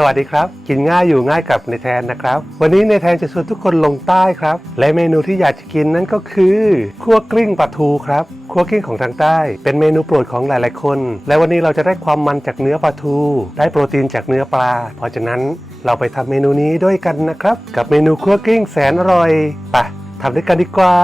สวัสดีครับ กินง่ายอยู่ง่ายกับในแทนนะครับ วันนี้ในแทนจะชวนทุกคนลงใต้ครับ และเมนูที่อยากจะกินนั่นก็คือคั่วกลิ้งปลาทูครับคั่วกลิ้งของทางใต้ เป็นเมนูโปรดของหลาย ๆ คน และวันนี้เราจะได้ความมันจากเนื้อปลาทู ได้โปรตีนจากเนื้อปลา เพราะฉะนั้นเราไปทำเมนูนี้ด้วยกันนะครับ กับเมนูคั่วกลิ้งแสนอร่อยไปทำด้วยกันดีกว่า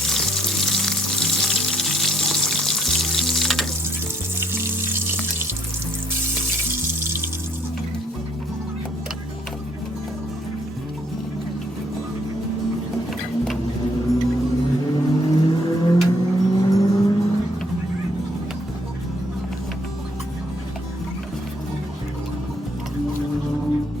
Thank you.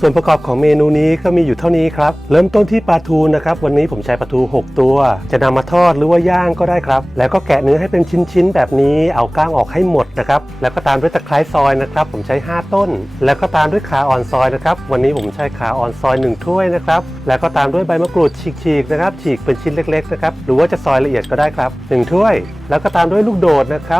ส่วนประกอบของเมนูนี้ก็มีอยู่เท่านี้ครับ เริ่มต้นที่ปลาทูนะครับ วันนี้ผมใช้ปลาทู 6 ตัว จะนำมาทอดหรือว่าย่างก็ได้ครับ แล้วก็แกะเนื้อให้เป็นชิ้นๆ แบบนี้ เอาก้างออกให้หมดนะครับ แล้วก็ตามด้วยตะไคร้ซอยนะครับ ผมใช้ 5 ต้น แล้วก็ตามด้วยขาอ่อนซอยนะครับ วันนี้ผมใช้ขาอ่อนซอย 1 ถ้วยนะครับ แล้วก็ตามด้วยใบมะกรูดฉีกๆนะครับ ฉีกเป็นชิ้นเล็กๆนะครับ หรือว่าจะซอยละเอียดก็ได้ครับ 1 ถ้วย แล้วก็ตามด้วยลูกโดดนะครั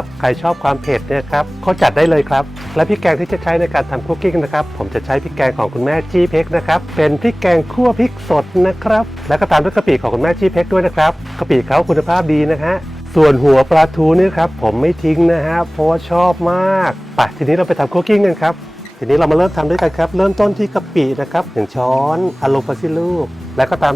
บ ใครชอบความเผ็ดเนี่ยครับเขาจัดได้เลยครับ และพริกแกงที่จะใช้ในการทำคุกกิ้งนะครับ ผมจะใช้พริกแกงของคุณแม่จี้เพ็กนะครับ เป็นพริกแกงคั่วพริกสดนะครับ แล้วก็ตามด้วยกะปิของคุณแม่จี้เพ็กด้วยนะครับกะปิเขาคุณภาพดีนะฮะส่วนหัวปลาทูนี่ครับผมไม่ทิ้งนะฮะเพราะว่าชอบมากไปทีนี้เราไปทำคุกกิ้งกันครับทีนี้เรามาเริ่มทำด้วยกันครับ เริ่มต้นที่กะปินะครับหนึ่งช้อนอะโลฟาซิลูก แล้วก็ตาม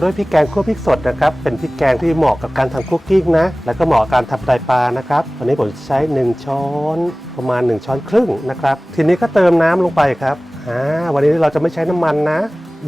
ด้วยพริกแกงคั่วพริกสดนะครับ เป็นพริกแกงที่เหมาะกับการทำคุกกิ้งนะ แล้วก็เหมาะกับการทำไตปลานะครับ วันนี้ผมใช้ 1 ช้อนประมาณ 1 ช้อนครึ่งนะครับ ทีนี้ก็เติมน้ำลงไปครับ อ่าวันนี้เราจะไม่ใช้น้ำมันนะ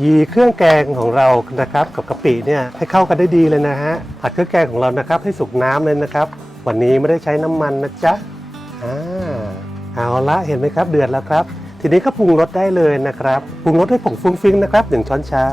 ยีเครื่องแกงของเรานะครับกับกะปิเนี่ยให้เข้ากันได้ดีเลยนะฮะผัดเครื่องแกงของเรานะครับให้สุกน้ำเลยนะครับ วันนี้ไม่ได้ใช้น้ำมันนะจ๊ะอ่าเอาละเห็นไหมครับเดือดแล้วครับ ทีนี้ก็ปรุงรสได้เลยนะครับปรุงรสด้วยผงฟุ้งฟิ้งนะครับหนึ่งช้อนชา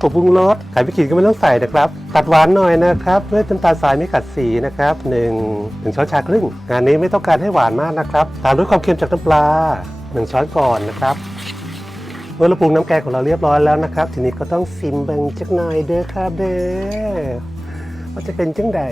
ผงปรุงรสไข่ไม่ขีก็ไม่ต้องใส่นะครับตัดหวานหน่อยนะครับด้วยน้ำตาลทรายไม่ขัดสีนะครับหนึ่งหนึ่งช้อนชาครึ่งงานนี้ไม่ต้องการให้หวานมากนะครับ ตามด้วยความเค็มจากน้ำปลา หนึ่งช้อนก่อนนะครับเมื่อเราปรุงน้ำแกงของเราเรียบร้อยแล้วนะครับ ทีนี้ก็ต้องซิมเบิงจักหน่อยเด้อครับเด้อว่าจะเป็นจังใด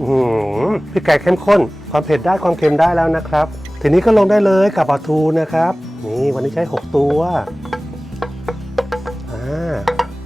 อื้อพริกแกงเข้มข้น ความเผ็ดได้ความเค็มได้แล้วนะครับ ทีนี้ก็ลงได้เลยกับปลาทูนะครับ นี่วันนี้ใช้ 6 ตัวอ่า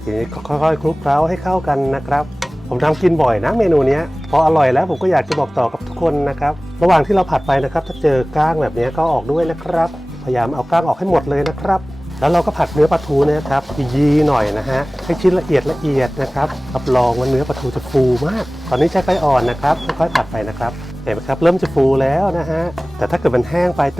ทีนี้ค่อยๆคลุกเคล้าให้เข้ากันนะครับ ผมทำกินบ่อยนะเมนูนี้พออร่อยแล้วผมก็อยากจะบอกต่อกับทุกคนนะครับ ระหว่างที่เราผัดไปนะครับ ถ้าเจอก้างแบบนี้ก็ออกด้วยนะครับ พยายามเอาก้างออกให้หมดเลยนะครับ แล้วเราก็ผัดเนื้อปลาทูนะครับยีๆหน่อยนะฮะให้ชิ้นละเอียดละเอียดนะครับรับรองว่าเนื้อปลาทูจะฟูมาก ตอนนี้ใช้ไฟอ่อนนะครับค่อยๆผัดไปนะครับเห็นไหมครับเริ่มจะฟูแล้วนะฮะแต่ถ้าเกิดมันแห้งไปเ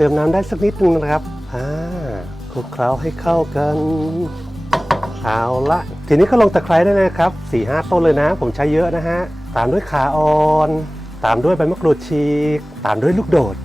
ติมน้ำได้สักนิดนึงนะครับอ่าคลุกเคล้าให้เข้ากันเอาละทีนี้ก็ลงตะไคร้ได้เลยครับ4ี่ห้าต้นเลยนะ ผมใช้เยอะนะฮะตามด้วยขาอ่อน ตามด้วยใบมะกรูดฉีก ตามด้วยลูกโดด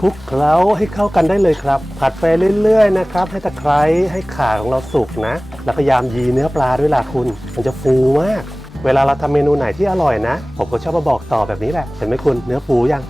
คลุกเคล้าให้เข้ากันได้เลยครับ ผัดไปเรื่อยๆนะครับ ให้ตะไคร้ให้ขาของเราสุกนะ แล้วพยายามยีเนื้อปลาด้วยล่ะคุณ มันจะฟูมาก เวลาเราทำเมนูไหนที่อร่อยนะ ผมก็ชอบมาบอกต่อแบบนี้แหละ เห็นไหมคุณ เนื้อฟูยัง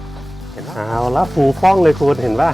เห็นเอาละฟูฟ่องเลยคุณ เห็นป่ะ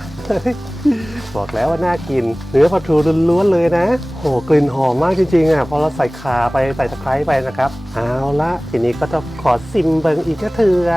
บอกแล้วว่าน่ากิน เนื้อปลาทูล้วนๆเลยนะโหกลิ่นหอมมากจริงๆอะพอเราใส่ขาไปใส่ตะไคร้ไปนะครับเอาละทีนี้ก็จะขอซิมเบิงอีกก็เถือ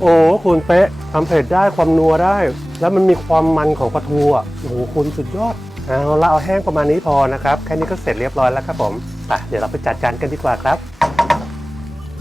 โอ้คุณเป๊ะทำเผ็ดได้ความนัวได้ แล้วมันมีความมันของปลาทูอะโอ้โหคุณสุดยอดเอาละเอาแห้งประมาณนี้พอนะครับ แค่นี้ก็เสร็จเรียบร้อยแล้วครับผมไปเดี๋ยวเราไปจัดจานกันดีกว่าครับ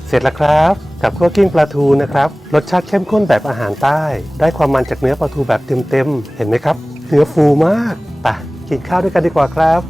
เสร็จแล้วครับ กับคั่วกิ้งปลาทูนะครับรสชาติเข้มข้นแบบอาหารใต้ ได้ความมันจากเนื้อปลาทูแบบเต็มๆเห็นไหมครับ เนื้อฟูมากไปกินข้าวด้วยกันดีกว่าครับ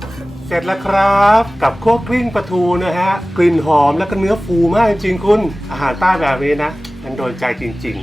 เสร็จแล้วครับ กับคั่วกลิ้งปลาทูนะฮะกลิ่นหอมแล้วก็เนื้อฟูมากจริงๆคุณ อาหารใต้แบบนี้นะมันโดนใจจริง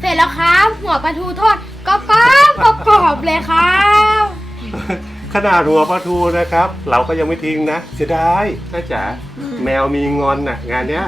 เสร็จแล้วครับ หัวปลาทูทอดก็ป้ามกรอบๆเลยครับ ๆ ขนาดหัวปลาทูนะครับ เราก็ยังไม่ทิ้งนะ เสียดายน่าจ๋าแมวมีงอนน่ะงานเนี้ย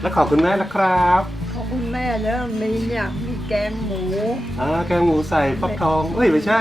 แล้วขอบคุณแม่นะครับโอ้ของคุณแม่แล้วมีเนี่ยมีแกงหมูอ่าแกงหมูใส่ฟักทองเอ้ยไม่ใช่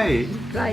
ใส่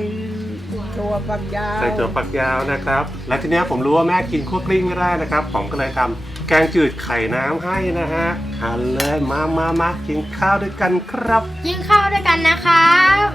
ตัวปักยาวใส่ตัวฝักยาวนะครับ และทีเนี้ยผมรู้ว่าแม่กินคั่วกลิ้งไม่ได้นะครับ ผมก็เลยทำแกงจืดไข่น้ำให้นะฮะทานเลยมามามากินข้าวด้วยกันครับ กินข้าวด้วยกันนะครับ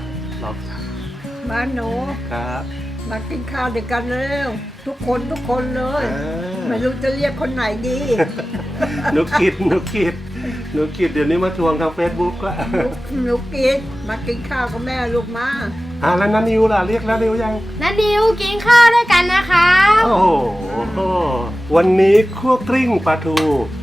รอ มาหนูครับมากินข้าวด้วยกันเร็วทุกคนทุกคนเลยอ่าไม่รู้จะเรียกคนไหนดีหนุกิดหนุกิดหนุกิดเดี๋ยวนี้มาทวงทางเฟซบุ๊กละลูกลูกกินมากินข้าวกับแม่ลูกมาอ่าแล้วนันนิวล่ะเรียกแล้วนิวยังนันดิวกินข้าวด้วยกันนะครับโอ้โหวันนี้คั่วกลิ้งปลาทู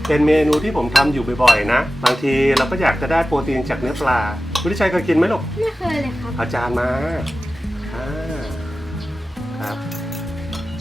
เป็นเมนูที่ผมทำอยู่บ่อยๆ นะ บางทีเราก็อยากจะได้โปรตีนจากเนื้อปลาคุณทิชัยเคยกินไหมลูกไม่เคยเลยครับเอาจารย์มา อ่าครับ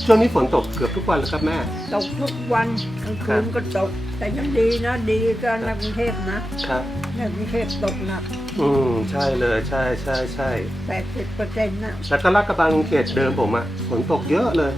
ช่วงนี้ฝนตกเกือบทุกวันแล้วครับแม่ ตกทุกวันกลางคืนก็ตก แต่ยังดีนะ ดีกันในกรุงเทพนะครับ ในกรุงเทพตกหนักอืมใช่เลยใช่ใช่ใช่80เปอร์เซ็นต์นะแล้วก็ลาดกระบังเขตเดิมผมอะฝนตกเยอะเลย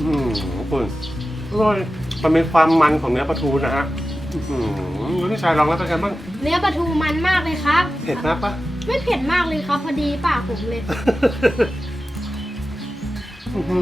อืมคุณอร่อยมันมีความมันของเนื้อปลาทูนะฮะอือหือคุณทิชัยลองแล้วเป็นไงบ้างเนื้อปลาทูมันมากเลยครับ เผ็ดมากปะ ไม่เผ็ดมากเลยครับพอดีปากผมเลยอื้อหื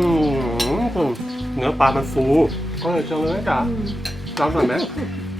อเนื้อปลามันฟูก็เลยจังเลยจ้ะอืมลองหน่อยไหม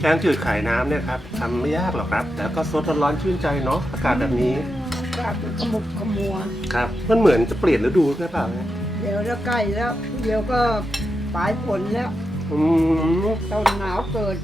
แกงจืดไข่น้ำเนี่ยครับทำไม่ยากหรอกครับ แล้วก็ซดร้อนๆชื่นใจเนาะอากาศแบบนี้กาดขมุกขมัว ครับ มันเหมือนจะเปลี่ยนฤดูใช่เปล่าเนี่ยเดี๋ยวจะใกล้แล้ว เดี๋ยวก็ปลายฝนแล้วอืม ต้นหนาวเกิด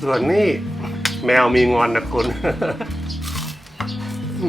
ส่วนนี่แมวมีงอนนะคุณ เป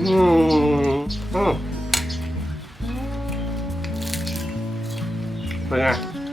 ็นไง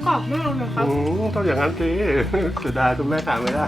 กรอบมากเลยครับอืมต้องอย่างนั้นสิเสียดายคุณแม่ทานไม่ได้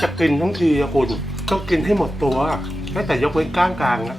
จะกินทั้งทีอะคุณต้องกินให้หมดตัวให้แต่ยกเว้นก้างกลางนะ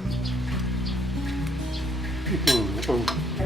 อื้อหือ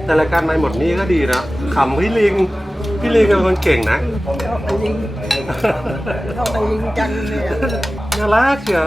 แต่รายการไม่หมดนี้ก็ดีนะขำพี่ลิง พี่ลิงเป็นคนเก่งนะชอบไปลิงชอบไปลิงจังเนี่ยน่ารักเชียว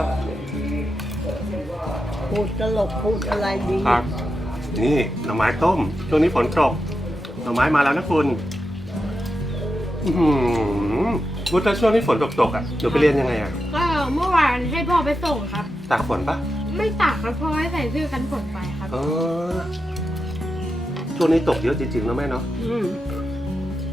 พูดตลกพูดอะไรดีครับนี่หน่อไม้ต้ม ช่วงนี้ฝนตกหน่อไม้มาแล้วนะคุณอือหือพูดแต่ช่วงนี้ฝนตกๆอะหนูไปเรียนยังไงอะก็เมื่อวานให้พ่อไปส่งครับ ตากฝนปะไม่ตากครับพ่อให้ใส่เสื้อกันฝนไปครับ เออช่วงนี้ตกเยอะจริงๆนะแม่เนาะอืม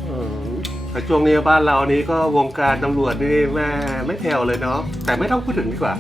เออ แต่ช่วงนี้บ้านเรานี้ก็วงการตำรวจนี่แม่ไม่แผ่วเลยเนาะแต่ไม่ต้องพูดถึงดีกว่า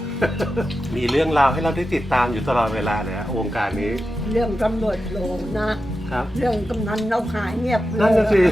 มีเรื่องราวให้เราได้ติดตามอยู่ตลอดเวลาเลยอะวงการนี้เรื่องตำรวจโหลนะ ครับเรื่องกำนันเราหายเงียบเลยนั่นน่ะสิ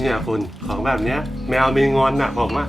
เนี่ยคุณของแบบเนี้ย แมวมีงอนน่ะผมอะ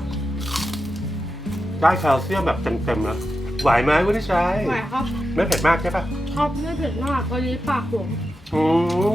ได้แคลเซียมแบบเต็มๆแล้วไหวไหมวุฒิชัยไหวครับ ไม่เผ็ดมากใช่ปะครับไม่เผ็ดมากพอดีปากผม อื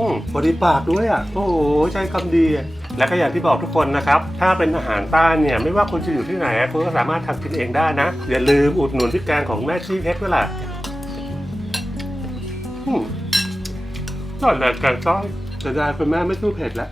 มพอดีปากด้วยอะ โอ้โหใช้คำดีอะและก็อย่างที่บอกทุกคนนะครับ ถ้าเป็นอาหารใต้เนี่ยไม่ว่าคุณจะอยู่ที่ไหนคุณก็สามารถทำกินเองได้นะ อย่าลืมอุดหนุนพริกแกงของแม่ชีเพชรด้วยล่ะอืมตอนแรกกันก็จะได้คุณแม่ไม่สู้เผ็ดแล้ว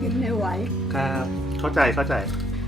กินไม่ไหวครับเข้าใจเข้าใจ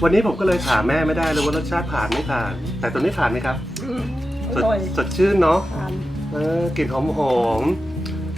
วันนี้ผมก็เลยถามแม่ไม่ได้เลยว่ารสชาติผ่านไม่ผ่าน แต่ตัวนี้ผ่านไหมครับอืมอสดร่อยสดชื่นเนาะ ทาน เออกลิ่นหอมหอมๆ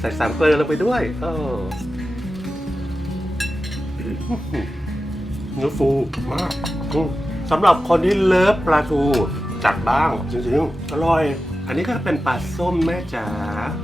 ใส่สามเกลือลงไปด้วยเออเนื้อฟูมากอืมสำหรับคนที่เลิฟปลาทูจัดบ้างจริงๆอร่อย อันนี้ก็เป็นปลาส้มแม่จ๋า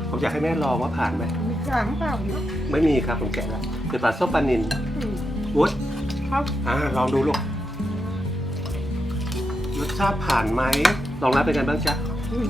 ผมอยากให้แม่ลองว่าผ่านไหมมีจางเปล่าเนาะไม่มีครับผมแกะแล้วเป็นปลาส้มปลานินอืมวุฒครับอ่าลองดูลูกรสชาติผ่านไหมลองรับเป็นไงบ้างจ๊ะอืม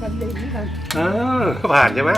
กันดีเหมือนกันเออผ่านใช่ไหม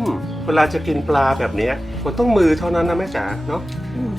อืมอืมเวลาจะกินปลาแบบเนี้ยมันต้องมือเท่านั้นนะแม่จ๋าเนาะอืม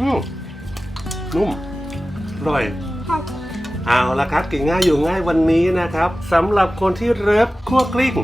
อืมนุ่มอร่อยครับเอาละครับกินง่ายอยู่ง่ายวันนี้นะครับสำหรับคนที่เริฟคั่วกลิ้ง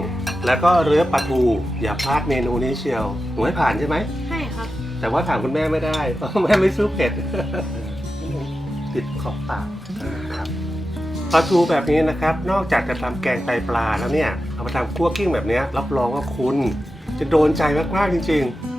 แล้วก็เริฟปลาทู อย่าพลาดเมนูนี้เชียวหนูให้ผ่านใช่ไหม ให้ครับ แต่ว่าถามคุณแม่ไม่ได้เพราะแม่ไม่ซื้อเผ็ด ติดขอบปากนะครับ ปลาทูแบบนี้นะครับ นอกจากจะทำแกงไตปลาแล้วเนี่ย เอามาทำคั่วกลิ้งแบบเนี้ยรับรองว่าคุณ จะโดนใจมากๆจริงๆ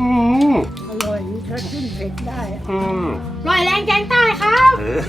อืมอร่อยถ้าขึ้นเผ็ดได้อะอืมลอยแรงแกงใต้ครับเออ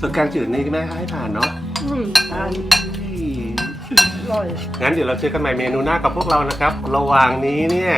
ส่วนการจืดนี่แม่ให้ผ่านเนาะอืมทานอืมร่อย งั้นเดี๋ยวเราเจอกันใหม่เมนูหน้ากับพวกเรานะครับ ระหว่างนี้เนี่ย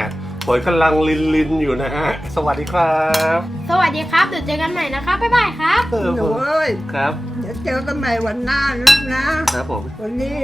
ฝนกำลังลินลินๆอยู่นะฮะ สวัสดีครับสวัสดีครับเดี๋ยวเจอกันใหม่นะครับบ๊ายบายครับ เออหนูเอ้ยครับ เดี๋ยวเจอกันใหม่วันหน้าลูกนะ ครับผม วันนี้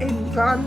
อิ่มก่อน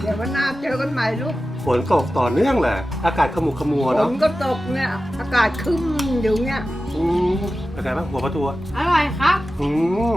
เดี๋ยววันหน้าเจอกันใหม่ลูกฝนตกต่อเนื่องแหละ อากาศขมุกขมัวฝเนาะนก็ตกเนี่ย อากาศครึ้มอยู่เนี่ย อืมเป็นไงบ้างหัวประตูอะอร่อยครับ อืม